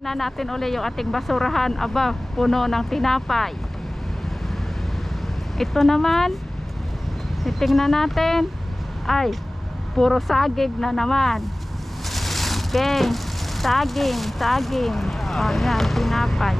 Na natin uli yung ating basurahan. Aba, puno ng tinapay. Ito naman, titingnan natin. Ay, puro saging na naman. Okay, saging, saging. O, yan, tinapay.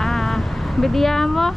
Ah, bigyan mo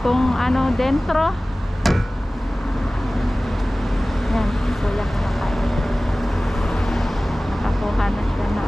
kung ano dentro. Yan, kuya kumakain. Nakakuha na siya na.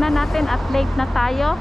Titingnan natin at late na tayo.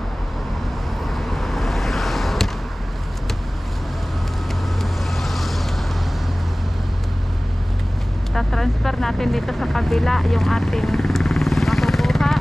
Ta-transfer natin dito sa kabila yung ating makukuha.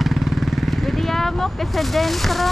Vediamo che se dentro.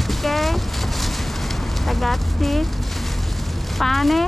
Okay. Ragazzi. Pane.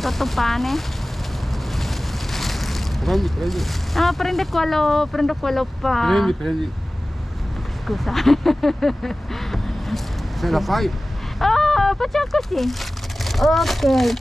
Toto pane. Prendi, prendi, Ah, prende quello, prendo quello pa. prendi, prendi. Scusa. Se la fai? Oh, facciamo così. Ok.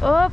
Op.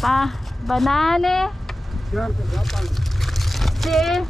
Pa. Banane. Sì.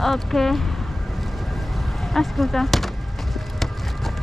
Ok. Ah, scusa.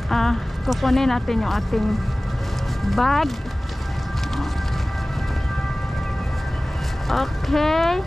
Ah, kukunin natin yung ating bag. Okay.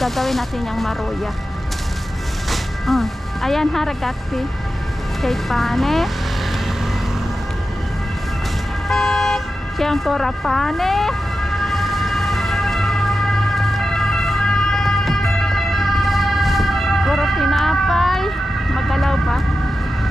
Gagawin natin yung maruya. Ah, ayan ha ragazzi. C'è il pane. C'è ancora pane. Puro tinapay. Magalaw ba?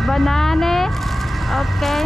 Banane. Okay.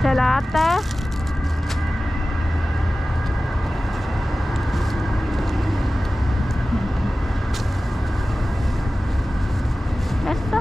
Salata. Basta.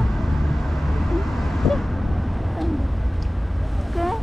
Okay.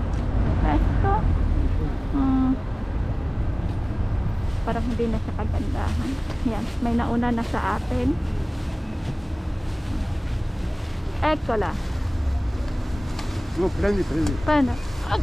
Basta. Hmm. Parang hindi na siya kagandahan. Yan. May nauna na sa atin. Eccola. No, prendi, prendi. Paano?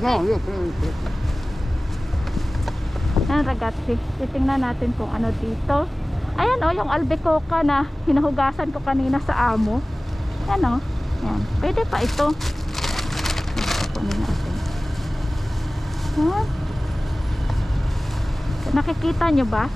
No, io prendi, prendi. Yan ragazzi, titingnan natin kung ano dito. Ayan o, yung albicoca na hinuhugasan ko kanina sa amo. Yan o. Yan. Pwede pa ito. Kunin natin. Yan. Nakikita nyo ba?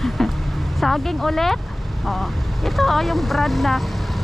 Saging ulit. Oo. Ito o, yung brand na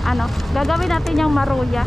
ano, gagawin natin yung maruya.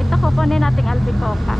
Ito kukunin nating albicoca.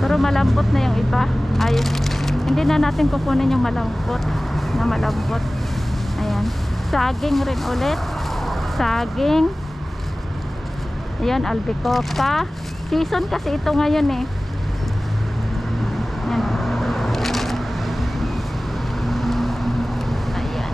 Pero malambot na yung iba. Ay, hindi na natin kukunin yung malambot. Na malambot. Ayan. Saging rin ulit. Saging. Ayan, albicoca. Season kasi ito ngayon eh. Ayan. Ayan.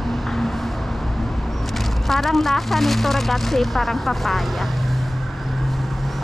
Parang lasa nito ragazzi, parang papaya.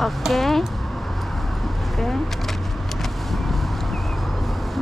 Okay. Okay.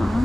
Mhm.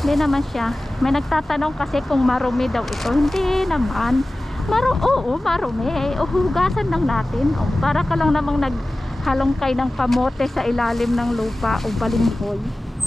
Hindi naman siya. May nagtatanong kasi kung marumi daw ito. Hindi naman. Maru oo, marumi. Eh, hugasan lang natin. O, para ka lang namang naghalongkay ng kamote sa ilalim ng lupa o balinghoy.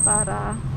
Para.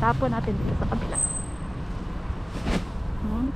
Tapon natin dito sa kabila. Hmm?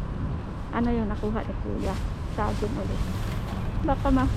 Ano yung nakuha ni Kuya? Saging ulit. Baka ma...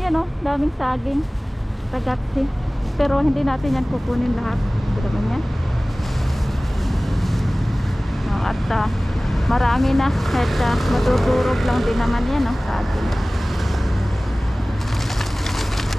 Yan o, daming saging. Ragazzi. Pero hindi natin yan kukunin lahat. Ito naman yan. No, at ah, marami na. At uh, matutulog lang din naman yan. No, saging.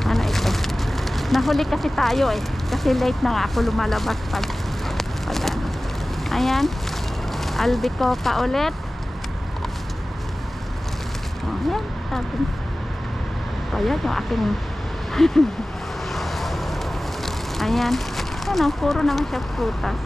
Ano ito? Nahuli kasi tayo eh. Kasi late na nga ako lumalabas pag, pag ano. Ayan. Albicoca ulit. Oh, yan. Saging. Ayan yung aking Ayan. Ano, puro naman siya prutas.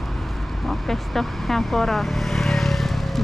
O, pesto. Yan, puro.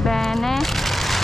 Bene.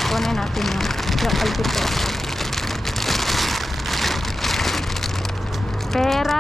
Kunin natin yung, yung albicoca. Peras.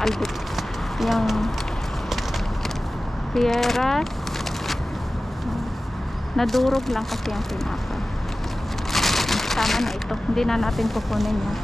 Albit. Yung Fieras. Nadurog lang kasi ang tinapay. Tama na ito. Hindi na natin kukunin yan.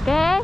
Okay?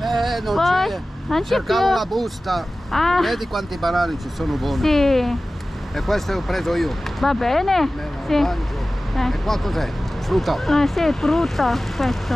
Eh, non Poi, c'è. non c'è più. la busta. Ah, Vedi quanti banani ci sono buoni. sì. E questo ho preso io. Va bene. Me Sì. Eh. E qua cos'è? Frutta. Ah, sì, frutta questo.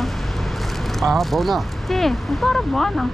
Ah, buona. Sì, ancora buono.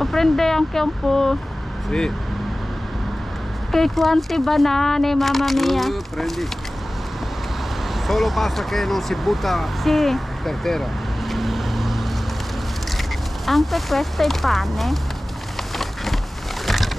O prende anche un po' Sì. che quanti banane, mamma mia. Eh, prendi. Solo basta che non si butta Sì, per terra. anche questo è pane.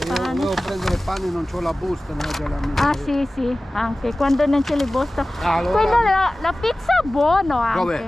Io Pane. volevo prendere pane non c'ho la busta, non ho la mia. Ah sì sì, anche quando non c'è le busta. Allora- Quello la, la pizza è buono anche. Dov'è?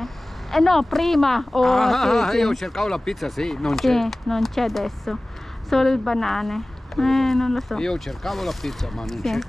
Eh no, prima. Oh, ah, sì, sì. io cercavo la pizza, sì, non c'è. Sì, non c'è adesso. Solo il banane. Eh, non lo so. Io cercavo la pizza, ma non Sì. c'è.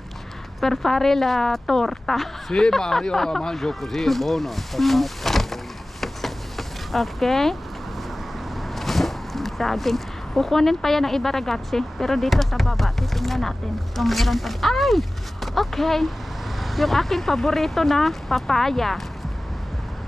Per fare la torta. Sì, ma io la mangio così, è buona. Mm. Okay. Saging. Kukunin pa yan ng iba ragazzi. Pero dito sa baba, titingnan natin kung meron pa. Ay! Okay. Yung aking paborito na papaya.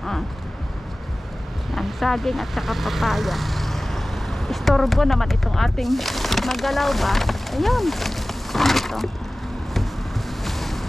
Ah. Saging at saka papaya. Istorbo naman itong ating magalaw ba? Ayun. Ito?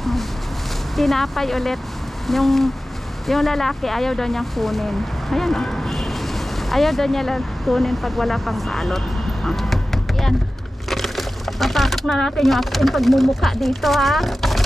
Hmm. Tinapay ulit. Yung yung lalaki ayaw daw niyang kunin. Ayan o. Ayaw daw niya kunin pag wala pang balot. Ah. Yan. Papasok na natin yung aking pagmumuka dito ha.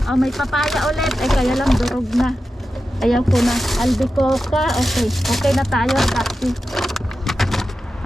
Ah, may papaya ulit. Ay kaya lang durog na. Ayaw ko na. Albicoca. Okay. Okay na tayo. Dati.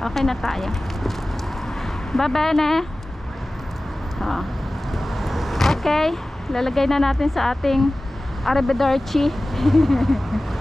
Okay na tayo. Babene. Ah. Okay. Lalagay na natin sa ating Arrivederci.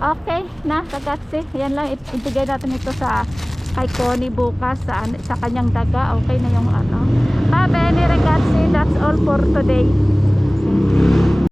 Okay na, ragazzi. Yan lang, ibigay natin ito sa kay Connie bukas sa, sa kanyang daga. Okay na yung ano. Ah, bene ragazzi, that's all for today.